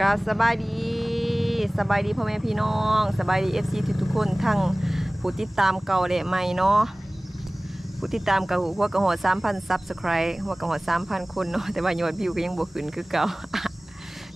กาสบายดีสบายดีพ่อแม่พี่น้องสบายดีเอฟซีทุกคนทั้งผู้ติดตามเก่าและใหม่เนาะผู้ติดตามกับหัวกระหอสามพันซับสไครต์หัวกระหอสามพันคนเนาะแต่ว่ายอดวิวก็ยังบวกขึ้นคือเก่า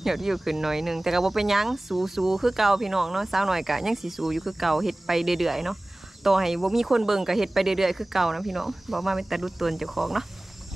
ยอดวิวขึ้นหน่อยหนึงแต่ก็บ่เป็นยังสูสูคือเก่าพี่น้องเนาะสาวหน่อยกะยังสีสูอยู่คือเก่าเฮ็ดไปเรื่อยๆเนาะต่อให้บ่มีคนเบิ่งก็เฮ็ดไปเรื่อยๆคือเก่านะพี่น้องบอกมาเป็นตาดุดตนเจ้าของเนาะ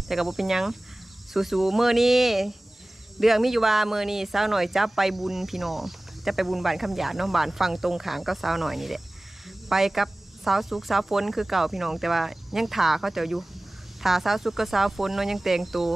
แต่ก็บ่เป็นยังสูๆมื้อนี้ เรื่องมีอยู่ว่าเมื่อนี้สาวหน่อยจะไปบุญพี่น้อง จะไปบุญบ้านคำหยาดเนาะบ้านฟังตรงขางก็สาวหน่อยนี่แหละไปกับสาวสุกสาวฝนคือเก่าพี่น้องแต่ว่ายังถาเขาเจ้าอยู่ถาสาวสุกกับสาวฝนเนาะยังแต่งตัว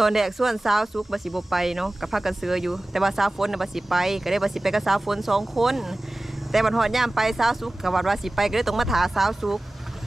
ตอนแรกส่วนสาวสุกบสิบไปเนาะกับพากันเสืออยู่ แต่ว่าสาวฝนน่ะบสิไป ก็ได้บสิไปกับสาวฝนสองคน แต่บันหอดย่ามไปสาวสุกกับวัดว่าสิไปก็ได้ต้องมาถาสาวสุก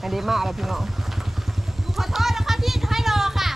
อันนี้มาแล้วพี่น้องขอโทษนะคะที่ให้รอค่ะ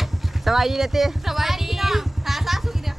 สบายดีเลยติสวัสดีหาซาสุกิเดียว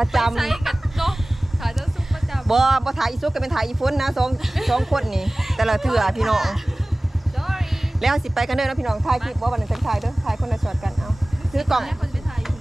ประจำใส่กันเนาะหาเจ้าซุปประจบ่บ่ถ่ายอีซุกก็เป็นถ่ายอีฝนนะสองสองคนนี่ แต่ละเถื่อพี่น้องำ sorry แล้วสิไปกันเด้อนะพี่น้องถ่ายคลิปบ่วันนั้นจังถ่ายเด้อถ่ายคนละช็อตกันเอาถือกล่อง ให้คนไปถ่ายอยู่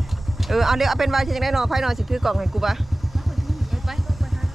เออเอาเดี๋ยวเอาเป็นว่าที่จังได้นอนไผนอนสิถือกล่องให้กูบ่ะไปไปไปถ่าย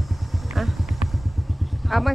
เอามา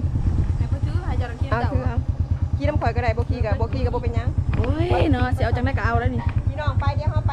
ไปไปถือถ่ายจระเข้เอาเต่าถือเอาขี่น้ำข่อยก็ได้บ่ขี่ก็บ่ขี่ก็บ่เป็นหยัง โอ้ยเนาะเสียเอาจังได้ก็เอาแล้วนี่พี่น้องไปเดี๋ยวเฮาไป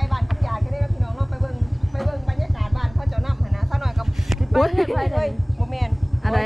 ไปเฮ้ยเฮ้ยบ่แม่นอะไร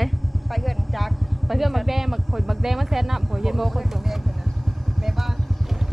ไปเฮือนจักไปเพื่อนหมักแดงหมักข่อยหมักแดงมาแซนน้ำข่อยเย็นโมคนตัวแดงขึ้นนะแม่บ้าน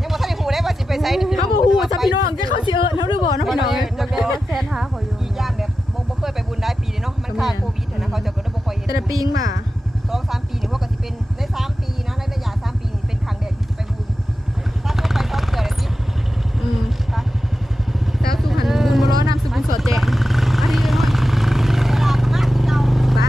ยังบ่ทันได้ฮู้ได้ว่าสิไปไสนี่เขาบอกหูจะพี่น้องจะเขาสิเอิญเขาดูบ่เนาะพี่น้องจะบอกแซนหาข่อยอยู่ อีกอย่างแบบบ่บ่เคยไปบุญได้ปีเลยเนาะมันค่าโควิดอะนะเขาจะก็ได้บ่ค่อยเห็นแต่ละปีงบ่าสองสามปีนี่พวกก็สิเป็นได้สามปีนะได้ระยะสามปีนี่เป็นครั้งแรกที่ไปบุญถ้าพวกไปท้องเสือเลยสิ อืม ค่ะ แล้วสุหันบุญมาล้อนำสุบุญสดแจกอันนี้เนาะ เวลาประมาณที่เรา ปะ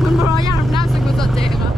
บุญมาล้อย่างน้ำสุบุญสดแจกเนาะ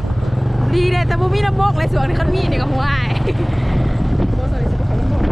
ดีเลยแต่บ่มีน้ำบกเลยสวนคันมีนี่ก็หัวอายบ่สวยสิบ่ขอน้ำบก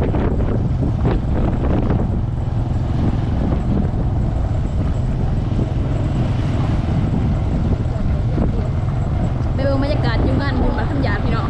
ไปเบรรยากาศยุ่งานบุญมาทำยาพี่น้อง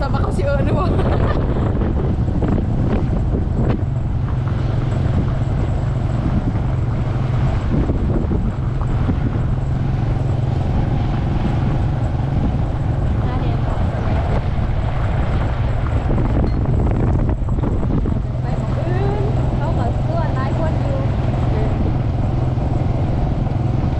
สมบัติเขาชิเอิญด้วยบ่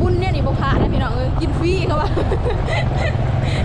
บุญเนี่ยนี่บ่พลาดนะพี่น้องเอ้ยกินฟรีเขาว่า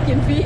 กินฟรี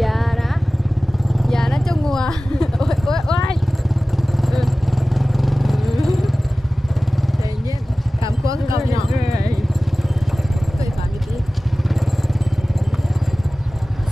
อย่านะ อย่านะเจ้างัว โอ๊ยโอ๊ยโอ๊ยเออใจเย็นถามครั วคือเก่าพี่น้องเคยถามอยู่ดิ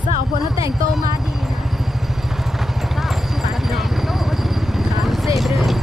สาวคนเขาแต่งโตวมาดีนะสาวที่ฝันพี่น้องถามเสพไปเลย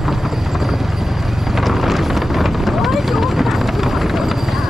โอ้ยจูบถามจูบจูบจ้า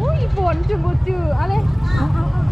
อุ้ยฝนจุบจืออะไรเอาเอาเอา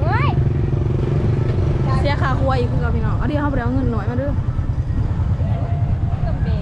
เฮ้ยเสียค่าครัวอีกคือกับพี่น้องเอาดิเขาไปเอาเงินหน่อยมาเด้อ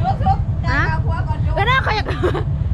ลุกลุกจ่ายค่าหัวก่อนลุก เออหน้าเขาอยาก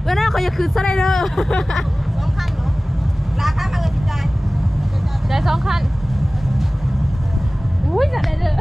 เออหน้าเขาอยากคืนสไลเดอร์ สองพันเหรอราคามาเงินสิจ่าย ได้สองคันอุ้ยสไลเดอร์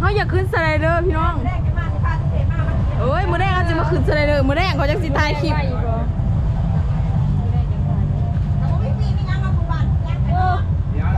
เขาอยากขึ้นสไลเดอร์พี่น้องแรกกันมาสิพาสิเทมามาเก็บเอ้ยมือแรกเขาจะมาขึ้นสไลเดอร์มือแรกเขาจะสิถ่ายคลิปแต่ว่าไม่มีมีงานมาบุญบ้านยังไปเนาะ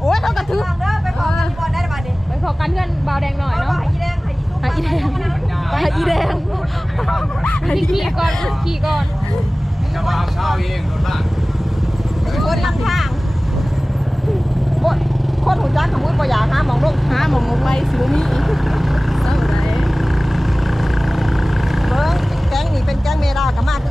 โอ้ยเขากระทึกทางเด้อไปขอกันที่บ่อนได้บัดนี้ไปขอกันเพื่อนบาวแดงหน่อยเอาเนาะหาอีแดงหาอีซุปหาอีแดงหาอีแดงหาอีขี่ก่อนขี่ก่อนจะมาเอาเช้าเองรถลาก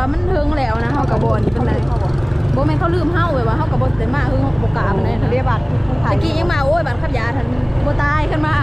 ว่ามันเทิงแล้วนะเฮาก็บ่นี่เป็นไรเขาบอกบ่แม่นเขาลืมเฮาแบบว่าเฮาก็บ่ได้มาเพิ่งบ่กล้าปานใดนะเรียบัตรไทยตะกี้ยังมาโอ้ยบัตรขับยาทันบ่ตายขึ้นมา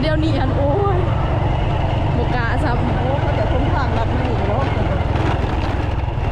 เดี๋ยวนี้หันโอ้ยบ่กล้าซ้ำโอ้เขาจะทมทางดับไม่หนีเนาะ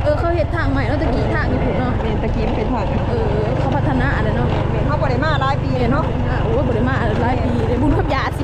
เออเขาเฮ็ดทางใหม่แล้วตะกี้ทางนี่พุ่นเนาะเมนตะกี้มันเป็นทางเออเขาพัฒนาแล้วเนาะเมนเขาบ่ได้มาหลายปีเลยเนาะอะโอ้ยบ่ได้มาหลายปีเลยบุญขับยาสิ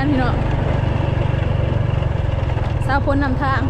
กลกันพี่เนาะสาวพ้นนำทาง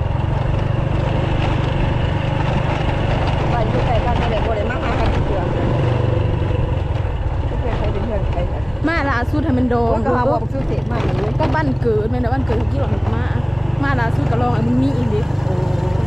บ้านอยู่ใกล้กันนี่แหละบ่ได้มาหากันเพื่อนเพื่อนใครเป็นเพื่อนใครกันมาล่าสุดให้มันโดโอ้งก็หาบอกซื้อเศษใหม่เลยก็บ้านเกิดแม่นแต่บ้านเกิดกี่หลอกมามาล่าสุดก็ลองไอ้มึงมีอีกดิโอ้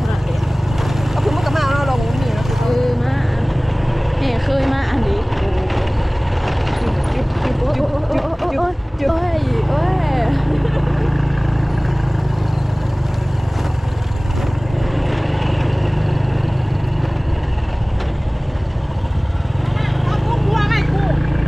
นั่นแหละก็คือมันก็มาเนาะลงมีนะคือเออมาแม่เคยมาอันนี้ จุ๊บโอ้ยโอ้ย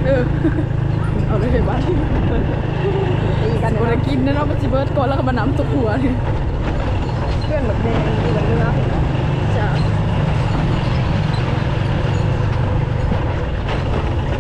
เออเอาเลยเห็นบ้านตีกันคนกินนะเนาะมันจิเบิร์ดก่อนแล้วก็มาน้ำตกหัวเพื่อนแบบแดงตีกันเนื้อ จ้ะ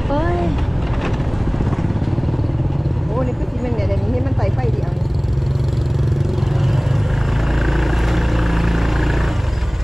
โอ้ย โอ้นี่คือที่มันเนี่ยเดี๋ยวนี้ให้มันใส่ไฟเดียว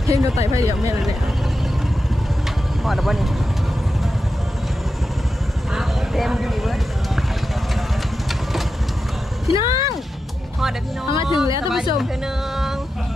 นี่ เห็นก็ไต่ไฟเดียวแม่เลยเนี่ยพอแล้วบ่นี่เต็มดีเว้ยพี่น้องพอแล้วพี่น้องเอามาถึงแล้วท่านผู้ชมสบยดีเธอนึง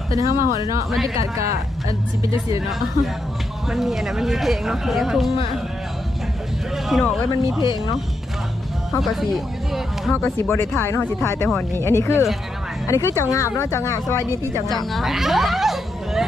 ตอนนี้เข้ามาหอแล้วเนาะบรรยากาศกะอันสิเป็นจังซี่เลยเนาะมันมีอันนั้นมันมีเพลงเนาะเดี๋ยวทุ่งมาพี่น้องเอ้ยมันมีเพลงเนาะเฮาก็สิเฮาก็สิบ่ได้ถ่ายเนาะเฮาสิถ่ายแต่หอนนี้ อันนี้คือ อันนี้คือเจ้างาบเนาะเจ้างาบสวัสดีที่เจ้างาจับงอะ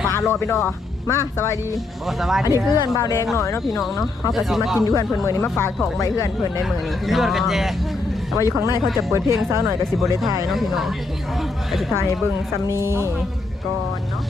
ปลารอไปรอมาสบายดีโอ้สบายอันดีนี้คือเพื่อนบาวแดงหน่อยเนาะพี่น้องเนาะเขาก็สิมากินอยู่เพื่อนเพื่อนมือนี้มาฝากของใบเพื่อนเพื่อนในมือนี้พี่น้เลือองดกันแจแต่ว่าอยู่ข้างในเขาจะเปิดเพลงซะหน่อยกับสิบริไทยเนาะพี่น้องกับสิทายให้เบิ่งซัมนี่ก่อนเนาะ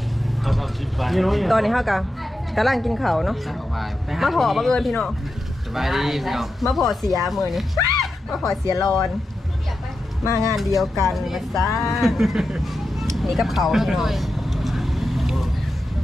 ตอนนี้เขากะกำลังกินข้าวเนาะมาพอบังเอิญพี่น้องสบายดีพี่น้องมาพอเสียมือนี้มาพอเสียรอน มางานเดียวกันมาซ่านี่กับเขาวพี่น้อง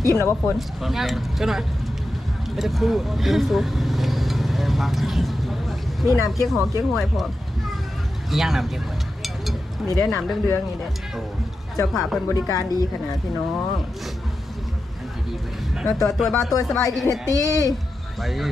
อิ่มแล้วว่าฝนคนเป็นก็หน่อยไปจะพูดอิ่มซุปมีน้ำเก๊กหอมเก๊กฮวยพร้อมอีย่างน้ำเก็บไว้มีได้น้ำเดืองๆนี่เด้โอ้เจ้าผ่าเพิ่นบริการดีขนาดพี่น้องท่านที่ดีไปแล้วตัวตัวบ้าตัวสบายดีเนตตี้ไปดิ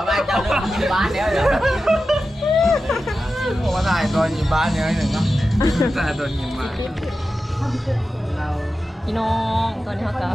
สบายเจ้าเริ่มมีบ้านแล้วเดี๋ยผมว่าถ่ายตอนอยู่บ้านเนี่ยหนึ่งเนาะถ่ายตอนยิมมาน พี่น้องตอนนี้เขาก็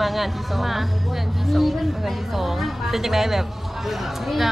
มางานที่สองมาเดือนที่สองมางานที่สองเป็นจังไดแบบจะ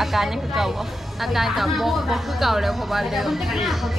อาการยังคือเก่าบ่อาการกับโบกบกคือเก่าแล้วเพราะว่าเดิม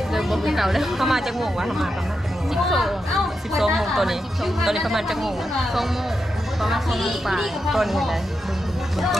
เดิมบกคือเก่าแล้วเข้ามาจากโมงวะเข้ามาประมาณจากโมงสิบสองสิบสองโมงตอนนี้ตอนนี้ประมาณจากโมงสองโมงประมาณสองโมงกว่าตอนนี้เห็นไหม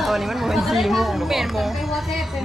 ตอนนี้มันประมาณสี่โมงหรือเปเปลี่ยล่านโมง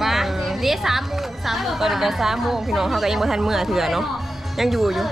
มาเรียกสามโมงสามโมงตอนนี้ก็สามโมงพี่น้องเขาก็ยังบ่ทันเมื่อเถื่อเนาะยังอยู่อยู่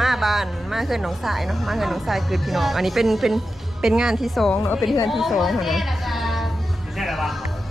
มาบ้านมาเพื่อนหนองสายเนาะมาเพื่อนหนองสายคือพี่น้องอันนี้เป็นเป็นเป็นงานที่สองเนาะเป็นเพื่อนที่สองเหรอเนาะ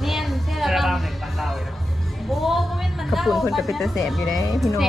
เมียนเสื้อระบำโอ้ก็เป็นมันขอบคุณเพิ่นก็เป็นตาแสบอยู่ได้พี่น้อง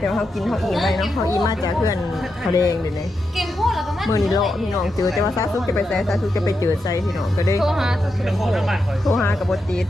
แต่ว่าเขากินเขาอิ่มไปเนาะเขาอิ่มมาจากเพื่อนเขาแดงเดี๋ยวนี้เก่งพูดแล้วก็มาเมื่อนี้เลาะพี่น้องเจอแต่ว่าซาซุกจะไปใส่ซาซุกจะไปเจอใส่พี่น้องก็ได้โทรหาเป็นโค้งน้ำมันคอยโทรหากับบติด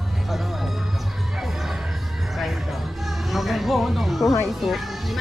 ใกล้ต่อเราเป็นพวกมันต้องโทรหาอีซุ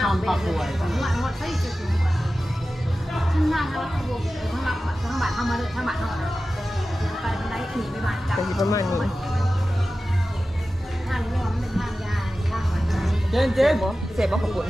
กทำปากป่วยหวานหมดใช่จุดข้างหน้าเขาทำบุกข้างหลังข้งบ้านเข้ามาเลยข้งบ้านเข้ามาไปบันไดหนีไปบ้านจับประมาณนี้ทางนี้มันเป็นทางยาทางมันเจนเจเจ็บนบ่เจ็บบ่ขอบคุณ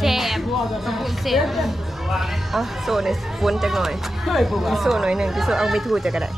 แสบขอบคุณเสียอะโซ่ในฝนจักหน่อยเคยปลูกโซ่หน่อยหนึงที่โซ่เอาไปทูจะก็ได้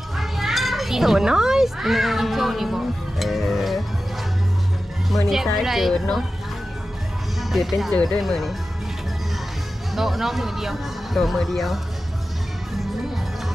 โซ่น้อยหนึงโชว์นี่บ่เออมื้อนี้ใช้เจิดเนาะ เจิดเป็นเจิดด้วยมื้อนี้โตะเนาะมือเดียวตัวมือเดียว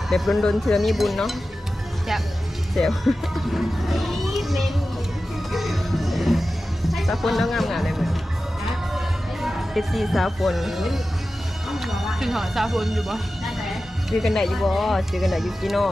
แบบดนๆเทื่อมีบุญเนาะจะเสียวสาวฝนแล้วงามๆเลยเหมือนเอซีสาวฝนถึงหอซาฟุนอยู่บ่ซื้อกันได้อยู่บ่ซื้อกันได้อยู่กี่นอ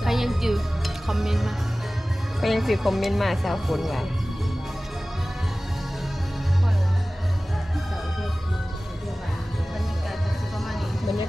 ใครยังจือคอมเมนต์มาก็ยังซื้อคอมเมนต์มาสาวฝนว่า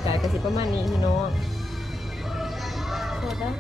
บรรยากาศก็สิประมาณนี้พี่น้องโคตรนะ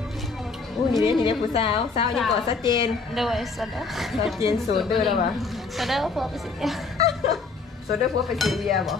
อู้นี่เด้นี่เด้ผู้สาวสาวยังก่อชัดเจนโดยสดาชัดเจนโสดเด้อแล้ววะสดาพวกไปสิโสดเด้อพวกไปซื้อเบียร์บ่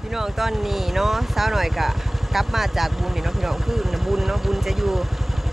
พี่น้องตอนนี้เนาะสาวหน่อยกะกลับมาจากบุญนี่เนาะพี่น้องคือบุญเนาะบุญจะอยู่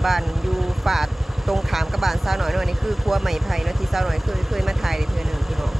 บ้านอยู่ฝาดตรงขามกับบ้านสาวหน่อยเนาะนี่คือครัวใหม่ไผ่เนาะที่สาวหน่อยเคยเคยมาถ่ายในเทื่อหนึงพี่น้อง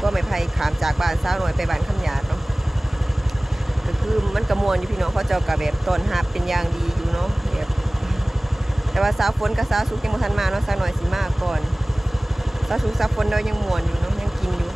ครัวใหม่ไผ่ขามจากบ้านสาวหน่อยไปบ้านคำหยาดเนาะก็คือมันกระมวลอยู่พี่น้องเขาเจ้ากะแบบต้อนรับเป็นอย่างดีอยู่เนาะแบบแต่ว่าสาวฝนกับสาวสุกยังบ่ทันมาเนาะสาวหน่อยสิมาก่อนสาวสุกสาวฝนเรายังมวนอยู่เนาะยังกินอยู่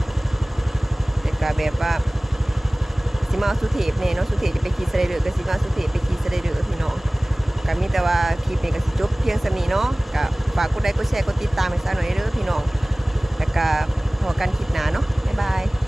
แต่กะแบบว่าสิมาเอาสุเทพเนี่ยเนาะสุเทพจะไปขี่สไลเดอร์ก็สิมาเอาสุเทพไปขี่สไลเดอร์พี่น้องก็มีแต่ว่าคลิปนี้ก็สิจบเพียงสำนี้เนาะก็ฝากกดไลค์กดแชร์กดติดตามให้ซะหน่อยเด้อพี่น้องแล้วก็ พอกันคลิปหนาเนาะบ๊ายบาย